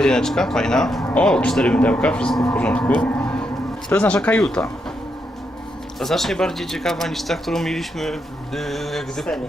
łazieneczka, fajna. O, cztery mydełka, wszystko w porządku. To jest nasza kajuta. Znacznie bardziej ciekawa niż ta, którą mieliśmy, yy, gdy... Scenie.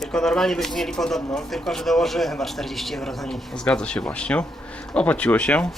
Tylko normalnie byśmy mieli podobną, tylko że dołożyłem chyba 40 euro do niej. Zgadza się właśnie. Opłaciło się.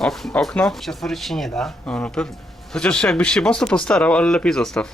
Ok okno. Się otworzyć się nie da. No, no pewnie. Chociaż jakbyś się mocno postarał, ale lepiej zostaw.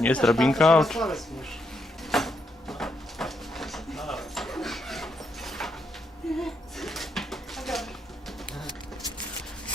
Jest drabinka. Tam to się na pomysł już.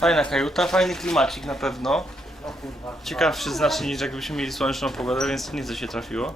Fajna kajuta, fajny klimacik na pewno. No kurwa. Ciekawszy znacznie niż jakbyśmy mieli słoneczną pogodę, więc nic się trafiło.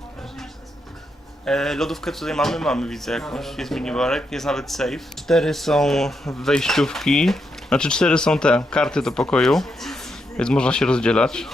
E, lodówkę tutaj mamy, mamy widzę jakąś, jest minibarek, jest nawet safe. Cztery są wejściówki, znaczy cztery są te karty do pokoju, więc można się rozdzielać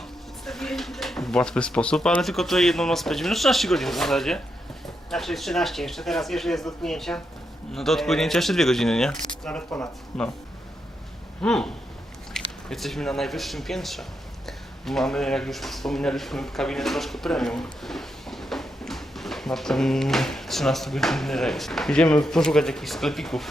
w łatwy sposób, ale tylko tutaj jedną noc spędzimy, no 13 godzin w zasadzie. Znaczy jest 13, jeszcze teraz wiesz, że jest do odpłynięcia? No do odpłynięcia jeszcze dwie godziny, nie? Nawet ponad. No. Hmm. Jesteśmy na najwyższym piętrze. Mamy, jak już wspominaliśmy, kabinę troszkę premium. Na ten 13-godzinny rejs. Idziemy poszukać jakichś sklepików.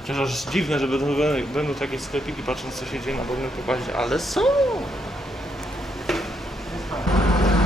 Chociaż aż dziwne, że będą, takie sklepiki, patrząc co się dzieje na wolnym pokładzie, ale są!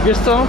Wiesz co?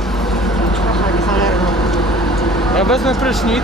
Ja wezmę prysznic,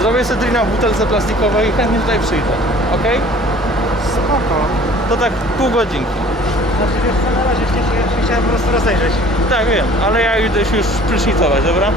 zrobię sobie drina w butelce plastikowej i chętnie tutaj przyjdę. Okej? Spoko. To tak pół godzinki. Znaczy wiesz co, na razie się, się chciałem po prostu rozejrzeć. Tak wiem, ale ja idę się już prysznicować, dobra?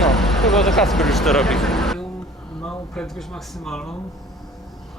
No, chyba to Kasper już to robi. Mają małą prędkość maksymalną,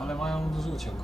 ale mają duży uciąg.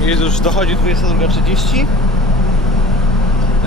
Jest już dochodzi 22.30.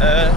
E,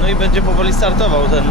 no i będzie powoli startował ten.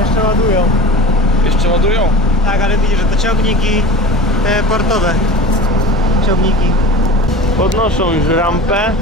Jeszcze ładują. Jeszcze ładują. Tak, ale widzisz, że to ciągniki te portowe. Ciągniki. Podnoszą już rampę,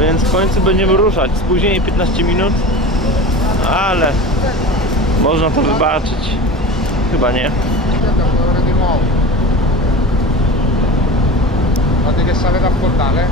więc w końcu będziemy ruszać. Spóźnienie 15 minut, ale można to wybaczyć. Chyba nie. Fate che sale dal portale.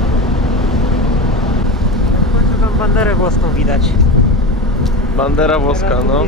W końcu tam banderę włoską widać. Bandera włoska, no.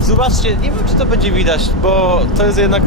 Zobaczcie, nie wiem czy to będzie widać, bo to jest jednak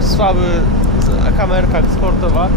słaby kamerka sportowa.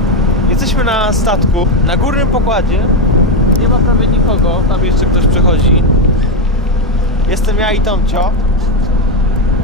Jesteśmy na statku, na górnym pokładzie. Nie ma prawie nikogo, tam jeszcze ktoś przechodzi. Jestem ja i Tomcio.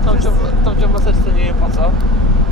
Tomcio, Tomcio maseczce nie wiem po co.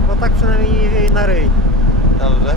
Bo tak przynajmniej nie wieje na ryj. Dobrze.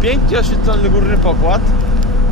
Pięknie oświetlony górny pokład.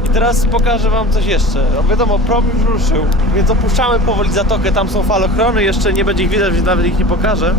I teraz pokażę wam coś jeszcze. No wiadomo, prom już ruszył, więc opuszczamy powoli zatokę. Tam są falochrony, jeszcze nie będzie ich widać, więc nawet ich nie pokażę.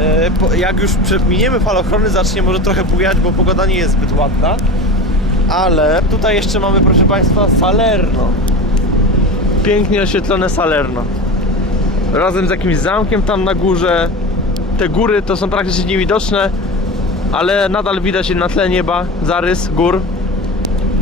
E, Jak już miniemy falochrony, zacznie może trochę bujać, bo pogoda nie jest zbyt ładna. Ale tutaj jeszcze mamy, proszę Państwa, Salerno. Pięknie oświetlone Salerno. Razem z jakimś zamkiem tam na górze. Te góry to są praktycznie niewidoczne, ale nadal widać na tle nieba, zarys gór.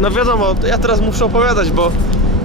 No wiadomo, ja teraz muszę opowiadać, bo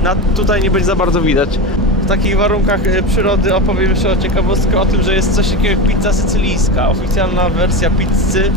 na, tutaj nie będzie za bardzo widać. W takich warunkach e, przyrody opowiem jeszcze o ciekawostkę o tym, że jest coś takiego jak pizza sycylijska. Oficjalna wersja pizzy,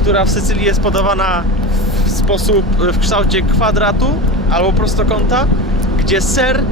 która w Sycylii jest podawana w sposób, w kształcie kwadratu albo prostokąta, gdzie ser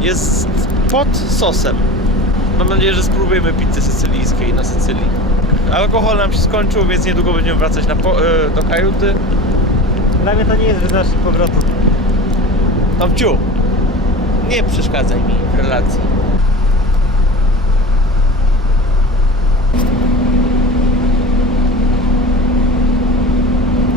jest pod sosem. Mam nadzieję, że spróbujemy pizzy sycylijskiej na Sycylii. Alkohol nam się skończył, więc niedługo będziemy wracać na e, do kajuty. Dla mnie to nie jest wyznacznik powrotu. Tomciu, nie przeszkadzaj mi w relacji.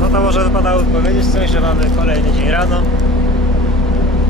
No to może wypadało powiedzieć coś, że mamy kolejny dzień rano.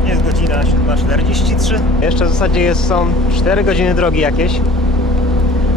Jest godzina 7.43. Jeszcze w zasadzie jest, są 4 godziny drogi jakieś.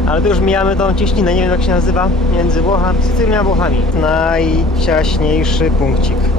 Ale tu już mijamy tą cieśninę, nie wiem jak się nazywa, między Włochami, Sycylią a Włochami. Najciaśniejszy punkcik.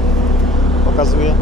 Pokazuję.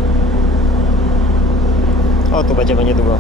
O, tu będziemy niedługo.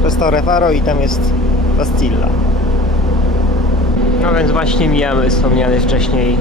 To jest Torre Faro i tam jest Bastilla. No więc właśnie mijamy wspomniany wcześniej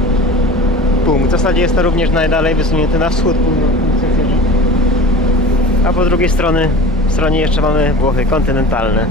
punkt. W zasadzie jest to również najdalej wysunięty na wschód. A po drugiej strony, stronie jeszcze mamy Włochy kontynentalne.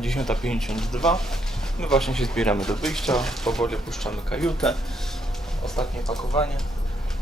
10.52. My właśnie się zbieramy do wyjścia, powoli opuszczamy kajutę, ostatnie pakowanie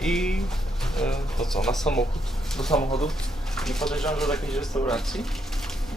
i e, to co, na samochód, do samochodu i podejrzewam, że do jakiejś restauracji,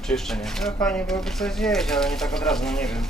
czy jeszcze nie? No fajnie byłoby coś zjeść, ale nie tak od razu, no nie wiem.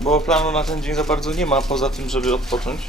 Bo planu na ten dzień za bardzo nie ma, poza tym, żeby odpocząć.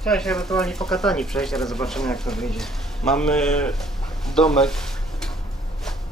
Chciałem się ewentualnie po Katani przejść, ale zobaczymy jak to wyjdzie. Mamy domek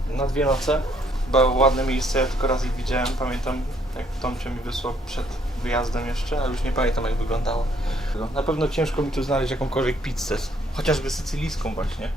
na dwie noce. Było ładne miejsce, ja tylko raz ich widziałem. Pamiętam, jak Tomcie mi wysłał przed wyjazdem jeszcze, ale już nie pamiętam jak wyglądało. Na pewno ciężko mi tu znaleźć jakąkolwiek pizzę, chociażby sycylijską właśnie.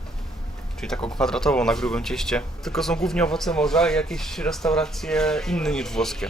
Czyli taką kwadratową na grubym cieście. Tylko są głównie owoce morza i jakieś restauracje inne niż włoskie.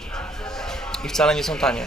I wcale nie są tanie.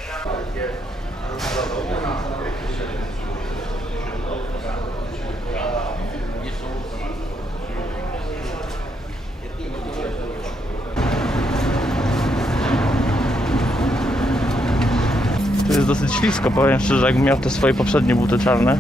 Jest dosyć ślisko, powiem szczerze, jakbym miał te swoje poprzednie buty czarne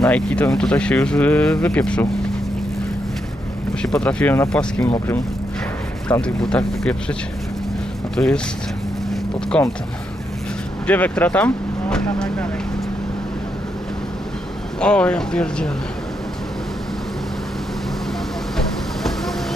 Nike, to bym tutaj się już y, wypieprzył. Bo się potrafiłem na płaskim, mokrym w tamtych butach wypieprzyć. A tu jest pod kątem. Gdzie Wektra tam? No tam jak dalej. O, ja pierdzielę.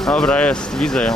Dobra, jest, widzę ją.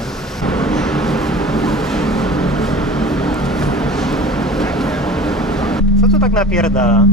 Co tu tak napierdala?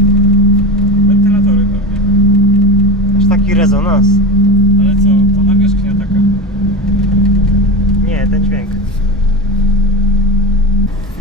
Wentylatory pewnie. Aż taki rezonans. Ale co, to nawierzchnia taka. Nie, ten dźwięk.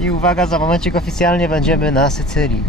I uwaga, za momencik oficjalnie będziemy na Sycylii.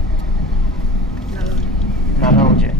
Na lądzie.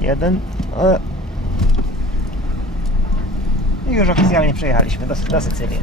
Jeden. e. I już oficjalnie przejechaliśmy do, do Sycylii.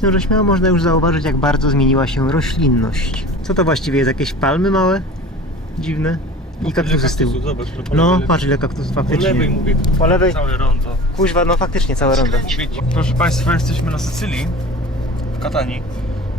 Tym, że śmiało można już zauważyć, jak bardzo zmieniła się roślinność. Co to właściwie jest? Jakieś palmy małe? Dziwne? I kaktusy z tyłu. Zobacz, po No, lewej patrz ile kaktusów Po lewej faktycznie. mówię, Po lewej? całe rondo. Kuźwa, no faktycznie całe rondo. Proszę Państwa, jesteśmy na Sycylii, w Katani.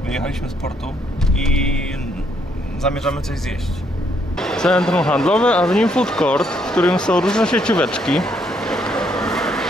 Wyjechaliśmy z portu i zamierzamy coś zjeść. Centrum handlowe, a w nim food court, w którym są różne siecióweczki.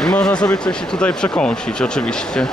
I można sobie coś tutaj przekąsić oczywiście.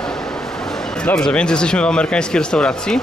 Dobrze, więc jesteśmy w amerykańskiej restauracji.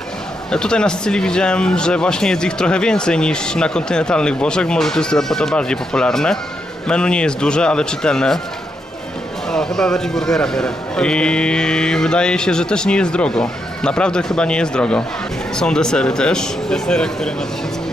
Ja Tutaj na Sycylii widziałem, że właśnie jest ich trochę więcej niż na kontynentalnych Włoszech. Może to jest to bardziej popularne. Menu nie jest duże, ale czytelne. O, chyba veggie burgera biorę. I wydaje się, że też nie jest drogo. Naprawdę chyba nie jest drogo. Są desery też. Deserek, który ma tysiąc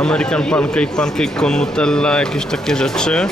American pancake, pancake con nutella, jakieś takie rzeczy.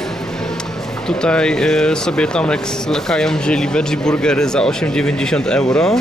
Tutaj y, sobie Tomek z Lekają wzięli veggie burgery za 8,90 euro.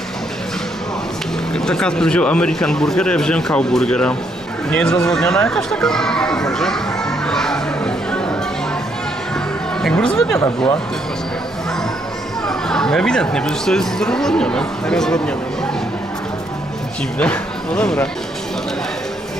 To Kasper wziął American burger, ja wziąłem cow burgera. Nie jest rozwodniona jakaś taka? Może? Jakby rozwodniona była. No ewidentnie, przecież to jest rozwodnione. Rozwodnione. Dziwne. No dobra.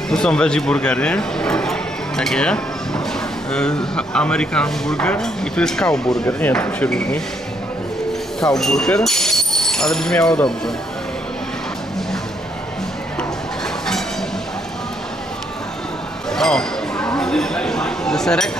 Tu są veggie burgery. Takie. Y, American burger. I tu jest cow burger. Nie, tu się różni. Cow burger. Ale brzmiało dobrze. Deserek?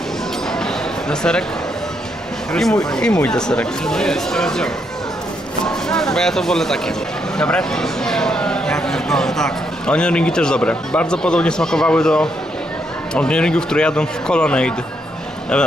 Deserek? I mój, I mój deserek. No jest, teraz działa. Bo ja to wolę takie. Dobre? Jak pierdolę, tak. Onion ringi też dobre. Bardzo podobnie smakowały do onion ringów, które jadą w Colonnade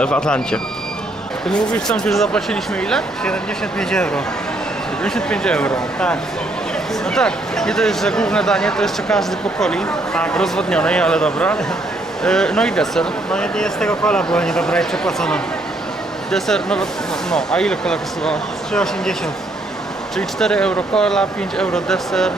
w Atlancie. Ty mówisz sam, że zapłaciliśmy ile? 75 euro. 75 euro. Tak. No tak, nie to jest, że główne danie to jeszcze każdy po coli Tak. rozwodnionej, ale dobra. E, No i deser. No nie, z tego kola była niedobra i przepłacona. Deser, no, no, no a ile kola kosztowała? 3,80. Czyli 4 euro kola, 5 euro deser.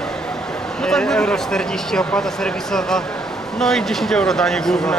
No tak, E, Euro 40 opłata serwisowa. no i 10 euro danie główne.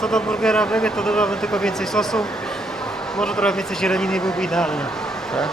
Co do burgera wege, to dodałbym tylko więcej sosu. Może trochę więcej zieleniny byłby idealny. Tak.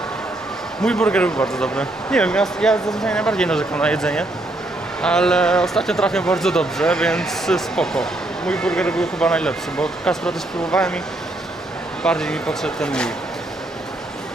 Mój burger był bardzo dobry. Nie wiem, ja, ja zazwyczaj najbardziej narzekam na jedzenie, ale ostatnio trafiam bardzo dobrze, więc spoko. Mój burger był chyba najlepszy, bo Kaspra też próbowałem i bardziej mi podszedł ten mój.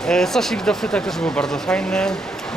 E, Sosik do frytek też był bardzo fajny.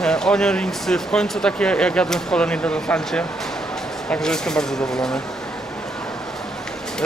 E, Onion ringsy w końcu takie jak jadłem w Kolonii do Elefancie. Także jestem bardzo zadowolony.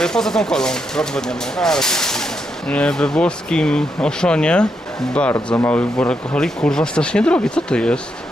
E, Poza tą kolą rozwodnioną. Ale... We włoskim Oszonie bardzo mały wybór alkoholi. Kurwa, strasznie drogi. Co to jest?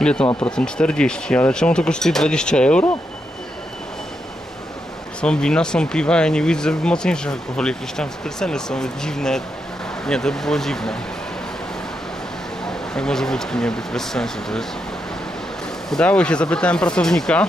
Ile to ma procent? 40, ale czemu to kosztuje 20 euro? Są wina, są piwa, ja nie widzę mocniejszych alkoholi, jakieś tam ceny są dziwne. Nie, to by było dziwne. Jak może wódki nie być, bez sensu to jest. Udało się, zapytałem pracownika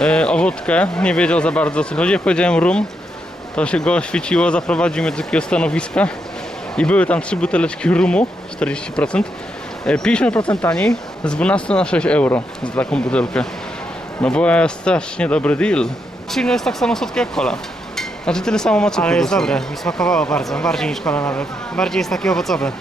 e, o wódkę, nie wiedział za bardzo o co chodzi. Powiedziałem rum, to się go oświeciło, zaprowadził mnie do takiego stanowiska i były tam trzy buteleczki rumu, 40%. E, 50% taniej, z 12 na 6 euro za taką butelkę. No jest strasznie dobry deal. Chino jest tak samo słodkie jak cola. Znaczy tyle samo ma cukru. Ale jest dobre, mi smakowało bardzo, bardziej niż kola nawet. Bardziej jest takie owocowe,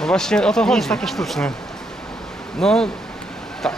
No właśnie o to nie chodzi. jest takie sztuczne. No tak.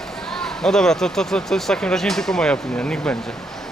No dobra, to, to, to, to jest w takim razie nie tylko moja opinia, niech będzie.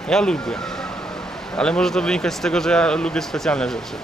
Ja lubię. Ale może to wynikać z tego, że ja lubię specjalne rzeczy.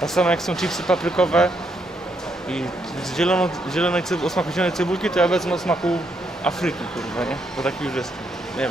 Tak samo jak są chipsy paprykowe i z zielono, zielonej cyb- o smaku zielonej cebulki, to ja wezmę o smaku Afryki, kurwa, nie? Bo taki już jestem. Nie wiem.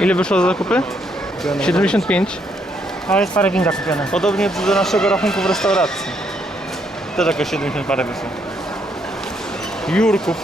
Ile wyszło za zakupy? 75. Ale jest parę winda kupione. Podobnie do naszego rachunku w restauracji. Też jakoś 70 parę wyszło. Jurków.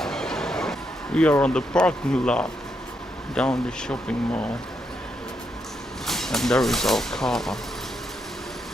We are on the parking lot down the shopping mall. And there is our car.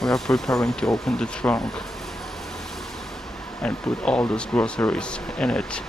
We are preparing to open the trunk and put all those groceries in it,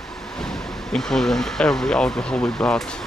including every alcohol we bought